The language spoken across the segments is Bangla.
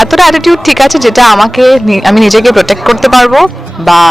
এতটা অ্যাটিটিউড ঠিক আছে যেটা আমাকে আমি নিজেকে প্রোটেক্ট করতে পারব বা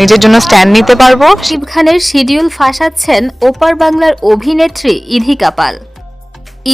নিজের জন্য স্ট্যান্ড নিতে পারব। শাকিব খানের শিডিউল ফাঁসাচ্ছেন ওপার বাংলার অভিনেত্রী ইধিকা পাল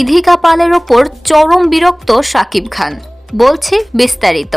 ইধিকা পালের ওপর চরম বিরক্ত শাকিব খান বলছি বিস্তারিত।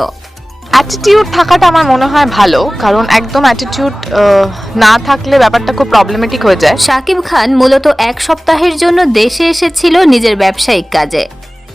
অ্যাটিটিউড থাকাটা আমার মনে হয় ভালো কারণ একদম অ্যাটিটিউড না থাকলে ব্যাপারটা খুব প্রবলেমেটিক হয়ে যায়। শাকিব খান মূলত এক সপ্তাহের জন্য দেশে এসেছিল নিজের ব্যবসায়িক কাজে।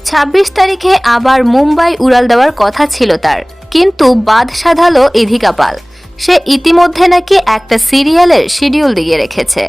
ছাব্বিশ তারিখে আবার মুম্বাই উড়াল দেওয়ার কথা ছিল তার। কিন্তু বাদ সাধালো ইধিকা পাল সে ইতিমধ্যে নাকি একটা সিরিয়ালের শিডিউল দিয়ে রেখেছে।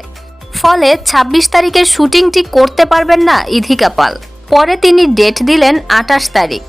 ফলে ২৬ তারিখের শুটিংটি করতে পারবেন না ইধিকা পাল পরে তিনি ডেট দিলেন আটাশ তারিখ।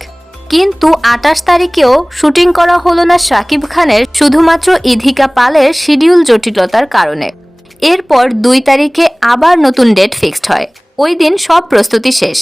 কিন্তু আটাশ তারিখেও শুটিং করা হলো না শাকিব খানের শুধুমাত্র ইধিকা পালের শিডিউল জটিলতার কারণে। এরপর দুই তারিখে আবার নতুন ডেট ফিক্সড হয়। ওই দিন সব প্রস্তুতি শেষ।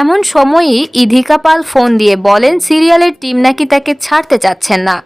এমন সময়ই ইধিকা পাল ফোন দিয়ে বলেন, সিরিয়ালের টিম নাকি তাকে ছাড়তে চাচ্ছেন না।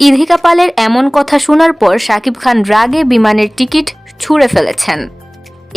ইধিকা পালের এমন কথা শোনার পর শাকিব খান রাগে বিমানের টিকিট ছুঁড়ে ফেলেছেন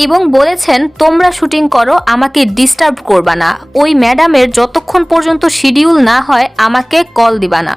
এবং বলেছেন, তোমরা শুটিং করো, আমাকে ডিস্টার্ব করবা না। ওই ম্যাডামের যতক্ষণ পর্যন্ত শিডিউল না হয়, আমাকে কল দিবা না।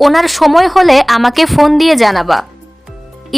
ওনার সময় হলে আমাকে ফোন দিয়ে জানাবা।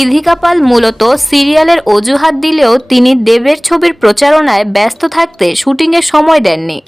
ইধিকা পাল মূলত সিরিয়ালের অজুহাত দিলেও তিনি দেবের ছবির প্রচারণায় ব্যস্ত থাকতে শুটিংয়ের সময় দেননি।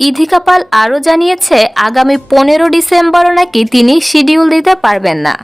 ইধিকা পাল আরও জানিয়েছে, আগামী পনেরো ডিসেম্বরও নাকি তিনি শিডিউল দিতে পারবেন না।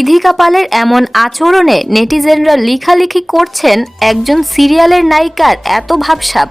ইধিকা পালের এমন আচরণে নেটিজেনরা লিখালিখি করছেন একজন সিরিয়ালের নায়িকার এত ভাবসাপ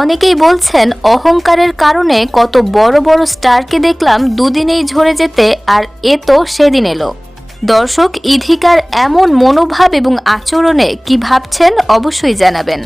অনেকেই বলছেন, অহংকারের কারণে কত বড় বড় স্টারকে দেখলাম দুদিনেই ঝরে যেতে, আর এ তো সেদিন এলো। দর্শক ইধিকার এমন মনোভাব এবং আচরণে কি ভাবছেন অবশ্যই জানাবেন।